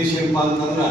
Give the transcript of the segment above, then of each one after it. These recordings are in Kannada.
ಉದ್ದೇಶ ಅಂತಂದ್ರೆ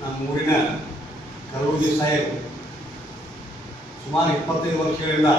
ನಮ್ಮ ಊರಿನ ಕರೂಜಿ ಸಾಹೇಬ್ ಸುಮಾರು ಇಪ್ಪತ್ತೈದು ವರ್ಷಗಳಿಂದ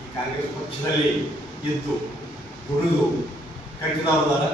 ಈ ಕಾಂಗ್ರೆಸ್ ಪಕ್ಷದಲ್ಲಿ ಇದ್ದು, ದುಡಿದು ಕಟ್ಟಿದವರ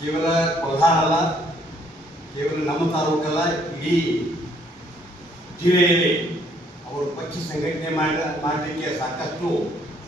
ಕೇವಲ ಪ್ರಧಾನ ಅಲ್ಲ, ಕೇವಲ ನಮ್ಮ ತಾಲೂಕಲ್ಲ, ಇಡೀ ಜಿಲ್ಲೆಯಲ್ಲಿ ಅವರು ಪಕ್ಷ ಸಂಘಟನೆ ಮಾಡಿದ ಮಾಡಲಿಕ್ಕೆ ಸಾಕಷ್ಟು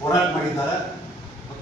ಹೋರಾಟ ಮಾಡಿದ್ದಾರೆ.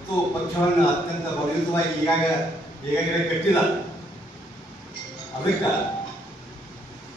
ಮತ್ತು ಪಕ್ಷವನ್ನು ಅತ್ಯಂತ ಬಲಯುತವಾಗಿ ಈಗಾಗ ಈಗಾಗಲೇ ಕಟ್ಟಿಲ್ಲ ಅದಕ್ಕೆ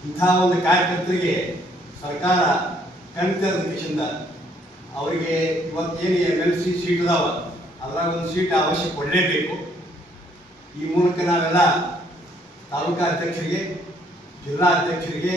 ಇಂಥ ಒಂದು ಕಾರ್ಯಕರ್ತರಿಗೆ ಸರ್ಕಾರ ಕಣ್ತದ ದೃಷ್ಟಿಯಿಂದ ಅವರಿಗೆ ಇವತ್ತೇನು ಎಂ ಎಲ್ ಸಿ ಸೀಟ್ ಅದಾವ, ಅದ್ರಾಗ ಒಂದು ಸೀಟ್ ಅವಶ್ಯ ಕೊಡಲೇಬೇಕು ಈ ಮೂಲಕ ನಾವೆಲ್ಲ ತಾಲೂಕಾ ಅಧ್ಯಕ್ಷರಿಗೆ, ಜಿಲ್ಲಾ ಅಧ್ಯಕ್ಷರಿಗೆ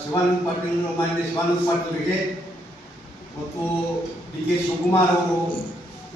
ಶಿವಾನಂದ ಪಾಟೀಲ್ ಮಾನ್ಯ ಶಿವಾನಂದ ಪಾಟೀಲ್ರಿಗೆ ಮತ್ತು ಡಿ ಕೆ ಶಿವಕುಮಾರ್ ಅವರು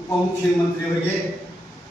ಉಪಮುಖ್ಯಮಂತ್ರಿಯವರಿಗೆ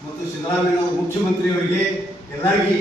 ಮತ್ತು ಸಿದ್ದರಾಮಯ್ಯ ಮುಖ್ಯಮಂತ್ರಿಯವರಿಗೆ ಎಲ್ಲರಿಗೆ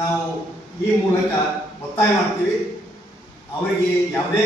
ನಾವು ಈ ಮೂಲಕ ಒತ್ತಾಯ ಮಾಡ್ತೀವಿ. ಅವರಿಗೆ ಯಾವುದೇ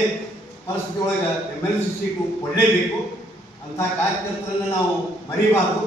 ಪರಿಸ್ಥಿತಿ ಒಳಗೆ ಎಂ ಎಲ್ ಸಿ ಸೀಟು ಕೊಡಲೇಬೇಕು. ಅಂಥ ಕಾರ್ಯಕರ್ತರನ್ನು ನಾವು ಮರಿಬಾರ್ದು.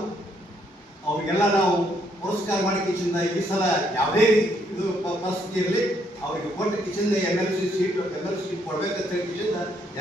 ಅವರಿಗೆಲ್ಲ ನಾವು ಪುರಸ್ಕಾರ ಮಾಡಿ ಕಿಚಿಂದ ಈ ಸಲ ಯಾವುದೇ ಇದು ಪರಿಸ್ಥಿತಿ ಇರಲಿ, ಅವರಿಗೆ ಕೊಟ್ಟ ಕಿಚಿಂದ M L C seat, M L C seat ಕೊಡ್ಬೇಕಂತ ಹೇಳಿ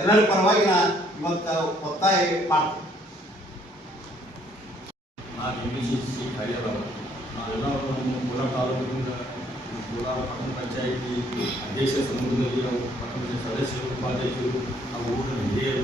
ಎಲ್ಲರ ಪರವಾಗಿ ನಾನು ಇವತ್ತು ಒತ್ತಾಯ ಮಾಡ್ತೀನಿ. ನಾನು ಎಂ ಬಿ ಸಿ ಸಿ ಕಾರ್ಯದವ ಕೋಲಾರ ತಾಲೂಕಿನಿಂದ ಕೋಲಾರ ಪಟ್ಟಣ ಪಂಚಾಯಿತಿ ಅಧ್ಯಕ್ಷ ಸಮೂಹದಲ್ಲಿ ನಾವು ಪಟ್ಟಣ ಸದಸ್ಯರು, ಉಪಾಧ್ಯಕ್ಷರು, ನಾವು ಊರಿನ ಹಿರಿಯರು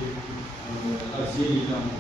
ಎಲ್ಲ ಸೇರಿ ನಾವು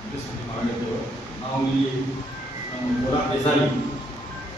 ಪ್ರತಿಷ್ಠಾಪನೆ ಮಾಡಿದ್ದೇವೆ. ನಾವು ಇಲ್ಲಿ ನಮ್ಮ ಕೋಲಾರ ದೇಸಾಯಿ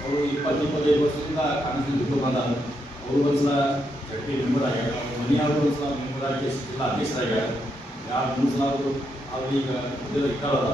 ಅವರು ಇಪ್ಪತ್ತು ಇಪ್ಪತ್ತೈದು ವರ್ಷದಿಂದ ಕಾಂಗ್ರೆಸ್ ದುಡ್ಡು ಬಂದ ಅವರು ಒಂದ್ಸಲ ಜಡ್ಪಿ ಮೆಂಬರ್ ಆಗ್ಯಾರ. ಅವ್ರ ಮನೆಯವರು ಒಂದ್ಸಲ ಮೆಂಬರ್ ಆಗಿ, ಜಿಲ್ಲಾ ಅಧ್ಯಕ್ಷರಾಗ್ಯಾರ. ಯಾರು ಮೂರು ಸಲ ಅವರು, ಅವ್ರು ಈಗ ಹುದ್ದೆದಾಗ ಇಟ್ಟಾರಲ್ಲ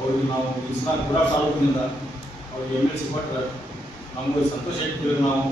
ಅವ್ರಿಗೆ ನಾವು ಸಲ ಕೋಲಾರ ತಾಲೂಕಿನಿಂದ ಅವ್ರಿಗೆ ಎಂ ಎಲ್ ಸಿ ಕೊಟ್ಟರೆ ನಮಗೆ ಸಂತೋಷ ಇರ್ತೀವಿ ನಾವು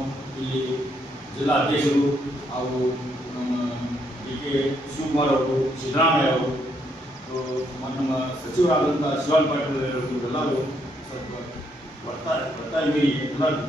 ಇಲ್ಲಿ ಜಿಲ್ಲಾ ಅಧ್ಯಕ್ಷರು ಹಾಗೂ ನಮ್ಮ ಡಿ ಕೆ ಶಿವಕುಮಾರ್ ಅವರು, ಸಿದ್ದರಾಮಯ್ಯ ಅವರು ನಮ್ಮ ಸಚಿವರಾದಂಥ ಶಿವನ್ ಪಾಟೀಲ್ ಅವರು ಎಲ್ಲರೂ ಸ್ವಲ್ಪ ಬರ್ತಾರೆ ಬರ್ತಾ ಮೀರಿ ಎಲ್ಲರೂ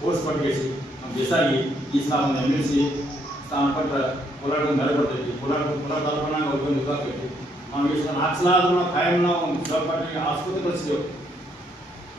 ಪೋಸ್ಟ್ ಪಟ್ಟಿಸಿ ನಮ್ಮ ದೇಶಾಗಿ ಈ ಒಂದು ಎಂ ಎಲ್ ಸಿ ಸ್ಥಾನ ಪಟ್ಟ ಕೋಲಾಟ ಮೇಲೆ ಬರ್ತೈತಿ. ಕೋಲಾಟ ಕೋಲಾಟ ತಾಲೂಕಿನಾಗ ಅವ್ರಿಗೊಂದು ಇದಾಕೈತಿ ನಾವು ಈ ಸಲ ನಾಲ್ಕು ಸಲ ಆದ್ರೂ ನಾವು ಕಾಯಂ ನಾವು ಶಿವನ್ ಪಾಟೀಲ್ಗೆ ಆಸ್ಪತ್ರೆ ಕಳಿಸಿದೆವು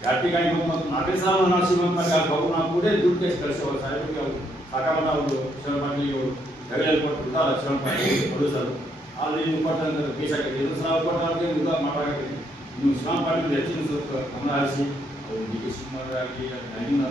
ಯಾಟಿ ಕಾಯಿ ಮತ್ತು ನಾಲ್ಕೈದು ಸಲ ನಾವು ಶಿವನ್ ಪಾಟೀಲ್ ಬಾಬು ನಾವು ಕೂಡ ದುಡ್ಡು ಕೇಸ್ ಕಳಿಸ್ತೇವೆ ಸಾಹೇಬ್ರಿಗೆ ಅವರು ಸಾಕಾಮಟ ಅವರು ಶಿವನ್ ಪಾಟೀಲ್ಗೆ ಅವರು ಗಡಿಯಲ್ಲಿ ಕೊಟ್ಟು ಬಿಡ್ತಾರ ಶಿವನ್ ಪಾಟೀಲ್ ಹೊಡಿಸಲು ಆದ್ರೆ ನೀವು ಕೊಟ್ಟಂತ ಕೇಸ್ ಹಾಕಿದ್ರಿ ಇದು ಸಲ ಕೊಟ್ಟವ್ರಿಗೆ ಮುದ್ದ ಮಾಡಾಕೈತಿ ನೀವು ಶಿವನ್ ಪಾಟೀಲ್ ಹೆಚ್ಚಿನ ಸ್ವಲ್ಪ ಗಮನ ಹರಿಸಿ ಅವರು ಡಿ ಕೆ ಶಿವಕುಮಾರ್ ಆಗಲಿ ನನಗಿನ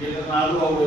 ಕೇಂದ್ರನಾದರೂ ಅವರು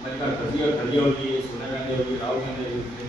ಮಲ್ಲಿಕಾರ್ಜುನ ಖರ್ಗೆ ಖರ್ಗೆ ಅವರಿಗೆ ಸೋನಿಯಾ ಗಾಂಧಿ ಅವರಿಗೆ ರಾಹುಲ್ ಗಾಂಧಿ ಅವರಿಗೆ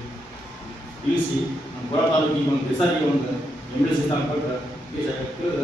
ತಿಳಿಸಿ ನಮ್ಮ ಕೋಲಾರ ತಾಲೂಕಿಗೆ ಒಂದು ದೇಸಾಯಿಗೆ ಒಂದು ಎಂ ಎಲ್ ಸಿ ಸ್ಥಾನ ಕೊಟ್ಟರೆ ದೇಶ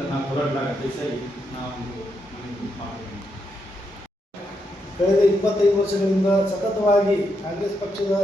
ನಾವು ಕೋಲಾರ ದೇಸಾಯಿ ನಾವು ಕಳೆದ ಇಪ್ಪತ್ತೈದು ವರ್ಷಗಳಿಂದ ಸತತವಾಗಿ ಕಾಂಗ್ರೆಸ್ ಪಕ್ಷದ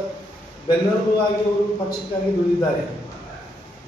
ಬೆನ್ನೆಲುಬಾಗಿ ಅವರು ಪಕ್ಷಕ್ಕಾಗಿ ದುಡಿದಿದ್ದಾರೆ.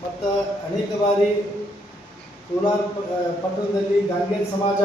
ಮತ್ತು ಅನೇಕ ಬಾರಿ ಕೋಲಾರ ಪಟ್ಟಣದಲ್ಲಿ ಗಾಂಗೇರ್ ಸಮಾಜ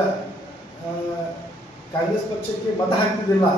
ಕಾಂಗ್ರೆಸ್ ಪಕ್ಷಕ್ಕೆ ಮತ ಹಾಕ್ತಿದ್ದಿಲ್ಲ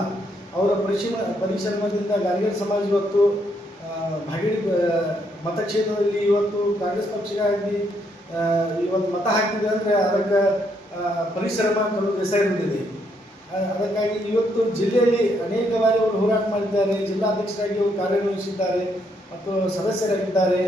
ಅವರ ಪರಿಶ್ರಮ ಪರಿಶ್ರಮದಿಂದ ಗಾಂಗೇರ್ ಸಮಾಜ ಇವತ್ತು ಭಾಗಡಿ ಮತಕ್ಷೇತ್ರದಲ್ಲಿ ಇವತ್ತು ಕಾಂಗ್ರೆಸ್ ಪಕ್ಷಕ್ಕಾಗಿ ಆ, ಇವತ್ತು ಮತ ಹಾಕಿದೆ ಅಂದರೆ ಅದಕ್ಕೆ ಪರಿಶ್ರಮ ಕರು ಹೆಸರಿರುತ್ತದೆ ಅದಕ್ಕಾಗಿ ಇವತ್ತು ಜಿಲ್ಲೆಯಲ್ಲಿ ಅನೇಕ ಬಾರಿ ಅವರು ಹೋರಾಟ ಮಾಡಿದ್ದಾರೆ. ಜಿಲ್ಲಾಧ್ಯಕ್ಷರಾಗಿ ಅವರು ಕಾರ್ಯನಿರ್ವಹಿಸಿದ್ದಾರೆ. ಮತ್ತು ಸದಸ್ಯರಾಗಿದ್ದಾರೆ.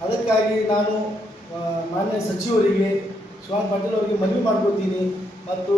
ಅದಕ್ಕಾಗಿ ನಾನು ಮಾನ್ಯ ಸಚಿವರಿಗೆ ಶಿವಾನ್ ಪಾಟೀಲ್ ಅವರಿಗೆ ಮನವಿ ಮಾಡ್ಕೊತೀನಿ ಮತ್ತು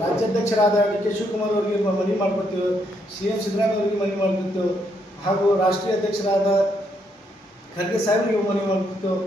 ರಾಜ್ಯಾಧ್ಯಕ್ಷರಾದ ಡಿ ಕೆ ಶಿವಕುಮಾರ್ ಅವರಿಗೆ ಮನವಿ ಮಾಡ್ಕೊತೀವಿ ಸಿ ಎಂ ಸಿದ್ದರಾಮಯ್ಯ ಅವರಿಗೆ ಮನವಿ ಮಾಡ್ಕೊತೀವಿ ಹಾಗೂ ರಾಷ್ಟ್ರೀಯ ಅಧ್ಯಕ್ಷರಾದ ಖರ್ಗೆ ಸಾಹೇಬರಿಗೆ ಮನವಿ ಮಾಡ್ಕೊತೀವಿ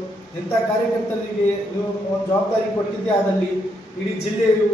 ಇಂಥ ಕಾರ್ಯಕರ್ತರಿಗೆ ನೀವು ಒಂದು ಜವಾಬ್ದಾರಿ ಕೊಟ್ಟಿದ್ದೇ ಆದಲ್ಲಿ ಇಡೀ ಜಿಲ್ಲೆಯು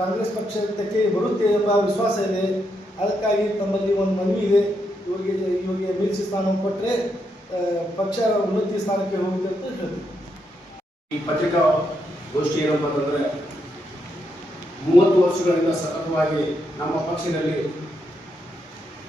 ಕಾಂಗ್ರೆಸ್ ಪಕ್ಷಕ್ಕೆ ಬರುತ್ತೆ ಎಂಬ ವಿಶ್ವಾಸ ಇದೆ. ಅದಕ್ಕಾಗಿ ತಮ್ಮಲ್ಲಿ ಒಂದು ಮನವಿ ಇದೆ. ಇವರಿಗೆ ಇವರಿಗೆ ಮೀಲ್ಸಿ ಸ್ಥಾನ ಕೊಟ್ಟರೆ ಪಕ್ಷ ಉನ್ನತಿ ಸ್ಥಾನಕ್ಕೆ ಹೋಗುತ್ತೆ ಅಂತ ಹೇಳ್ತೀವಿ. ಈ ಪತ್ರಿಕಾ ಗೋಷ್ಠಿ ಏನಪ್ಪ ಅಂತಂದ್ರೆ ಮೂವತ್ತು ವರ್ಷಗಳಿಂದ ಸತತವಾಗಿ ನಮ್ಮ ಪಕ್ಷದಲ್ಲಿ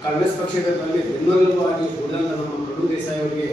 ಕಾಂಗ್ರೆಸ್ ಪಕ್ಷದಲ್ಲಿ ಬೆನ್ನೆಲುಬಾಗಿ ಉಳಿದ ನಮ್ಮ ಕಡು ದೇಸಾಯಿ ಅವರಿಗೆ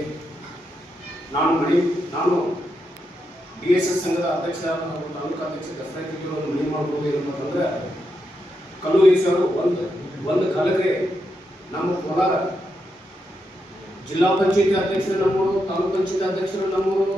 ನಾನು ಮಣಿ, ನಾನು ಡಿ ಎಸ್ ಎಸ್ ಸಂಘದ ಅಧ್ಯಕ್ಷರಾದ ಹಾಗೂ ತಾಲೂಕು ಅಧ್ಯಕ್ಷ ದಸರಾ ಒಂದು ಮನವಿ ಮಾಡಬಹುದು ಏನಂತಂದ್ರೆ ಕಲ್ಲು ಒಂದು ಒಂದು ಕಾಲಕ್ಕೆ ನಮ್ಮ ಕೋಲಾರ ಜಿಲ್ಲಾ ಪಂಚಾಯತಿ ಅಧ್ಯಕ್ಷರು ನಮ್ಮೂರು, ತಾಲೂಕು ಪಂಚಾಯತಿ ಅಧ್ಯಕ್ಷರು ನಮ್ಮೂರು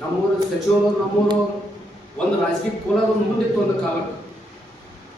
ನಮ್ಮೂರು ಸಚಿವರು ನಮ್ಮೂರು ಒಂದು ರಾಜಕೀಯ ಕೋಲಾರ ಮುಂದಿತ್ತು ಒಂದು ಕಾಲಕ್ಕೆ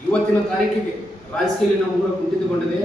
ಇವತ್ತಿನ ತಾರೀಕಿಗೆ ರಾಜಕೀಯದಲ್ಲಿ ನಮ್ಮ ಊರ ಕುಂಠಿತಗೊಂಡಿದೆ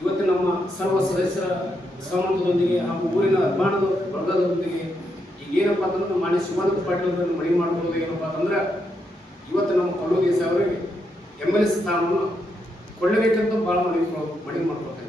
ಇವತ್ತು ನಮ್ಮ ಸರ್ವ ಸದಸ್ಯರ ಸಹಮತದೊಂದಿಗೆ ಹಾಗೂ ಊರಿನ ಅಭಿಮಾನದ ವರ್ಗದೊಂದಿಗೆ ಈಗ ಏನಪ್ಪ ಅಂತಂದ್ರೆ ನಮ್ಮ ಮಾನ್ಯ ಶಿವಾನಂದ ಪಾಟೀಲ್ ಅವರನ್ನು ಮನವಿ ಏನಪ್ಪ ಅಂತಂದ್ರೆ ಇವತ್ತು ನಮ್ಮ ಕಲ್ಲೂರಿ ಅವರಿಗೆ ಎಂ ಎಲ್ ಎ ಸ್ಥಾನವನ್ನು ಕೊಳ್ಳಬೇಕಂತ ಭಾಳ ಮನವಿ ಮನವಿ ಮಾಡ್ಕೊಳ್ತಾ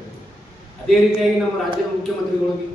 ಅದೇ ರೀತಿಯಾಗಿ ನಮ್ಮ ರಾಜ್ಯದ ಮುಖ್ಯಮಂತ್ರಿಗಳಿಗೆ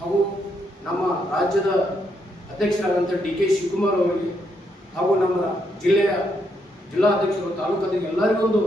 ಹಾಗೂ ನಮ್ಮ ರಾಜ್ಯದ ಅಧ್ಯಕ್ಷರಾದಂಥ ಡಿ ಕೆ ಶಿವಕುಮಾರ್ ಅವರಿಗೆ ಹಾಗೂ ನಮ್ಮ ಜಿಲ್ಲೆಯ ಜಿಲ್ಲಾಧ್ಯಕ್ಷರು ತಾಲೂಕಾಧ್ಯಕ್ಷರು ಎಲ್ಲರಿಗೂ ಒಂದು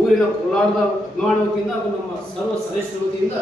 ಊರಿನ ಕೋಲಾರದ ಅಭಿಮಾನ ವತಿಯಿಂದ ಹಾಗೂ ನಮ್ಮ ಸರ್ವ ಸದಸ್ಯರ ವತಿಯಿಂದ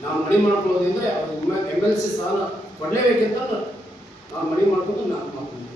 ನಾವು ಮನವಿ ಮಾಡ್ಕೊಳ್ಳೋದಂದ್ರೆ ಎಂ ಎಲ್ ಸಿ ಸಾಲ ಕೊಡಲೇಬೇಕಂತ ನಾವು ಮನವಿ ಮಾಡ್ಕೊಂಡು ನಾನು ಮಾಡ್ತೀನಿ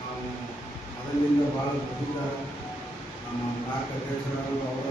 ನಾವು ಮೊದಲಿನಿಂದ ಭಾಳ ನಮ್ಮ ನಾಲ್ಕು ಅಧ್ಯಕ್ಷರಾದ್ರು ಅವರ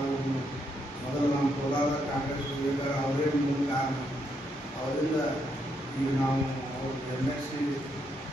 ಈಗ ನಾವು ಅವ್ರ ಎಮ್ ಎಸ್ ಸಿ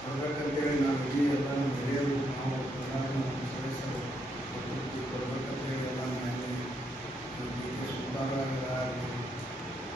ಕೊಡಬೇಕಂತೇಳಿ ನಾವು ಇಡೀ ಎಲ್ಲ ಹಿರಿಯರು ನಾವು ಸದಸ್ಯರು ಕೊಡಬೇಕಂತೇಳಿ ಎಲ್ಲ ಮನೆ ಡಿ ಕೆ ಸುಲ್ತಾರಾಗಲಿ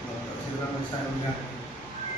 ಮತ್ತು ಸಿದ್ದರಾಮಯ್ಯ ಸಾಹೇಬ್ಗೆ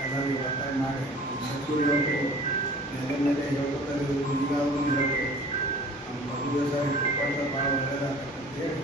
ಎಲ್ಲರಿಗೂ ಒತ್ತಾಯ ಮಾಡಿ ಸಚಿವರು ಹೇಳಬೇಕು ನೆಲೆ ನೆಲೆ ಹೇಳ್ಕೊತಾರೆ ಈಗಾಗಲೂ ಹೇಳಬೇಕು ನಮ್ಮ ಪ್ರಭು ದೇಸಾಯಿ ಭಾಳ ಒಳ್ಳೆಯದಾಗತ್ತಂತೇಳಿ